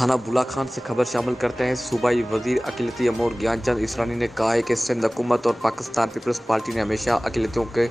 थाना बुला खान से खबर शामिल करते हैं, सूबाई वज़ीर अकिलती अमूर ज्ञानचंद इसरानी ने कहा है कि सिंध हुकूमत और पाकिस्तान पीपल्स पार्टी ने हमेशा अकिलतियों के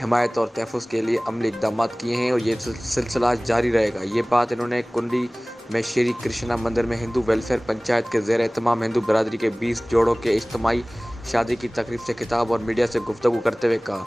हमायत और तहफ़ के लिए अमली इकदाम किए हैं और ये सिलसिला जारी रहेगा। ये बात इन्होंने कुंडी में श्री कृष्णा मंदिर में हिंदू वेलफेयर पंचायत के जेर तमाम हिंदू बरदरी के बीस जोड़ों के इज्तमाही शादी की तकरीब से खिताब और मीडिया से गुफ्तु करते हुए कहा।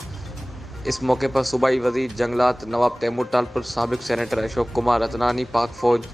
इस मौके पर सूबाई वज़ीर जंगलात नवाब तैमूर टालपुर सबक सैनेटर अशोक कुमार रतनानी, पाक फौज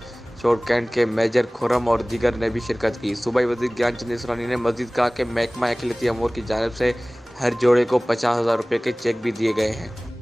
चोट कैंट के मेजर खुरम और दीगर ने भी शिरकत की। सूबाई वज़ीर ज्ञानचंद इसरानी ने मजीद कहा कि महकमा अखिलती अमूर की जानब से हर जोड़े को पचास हज़ार रुपये के चेक भी दिए गए हैं।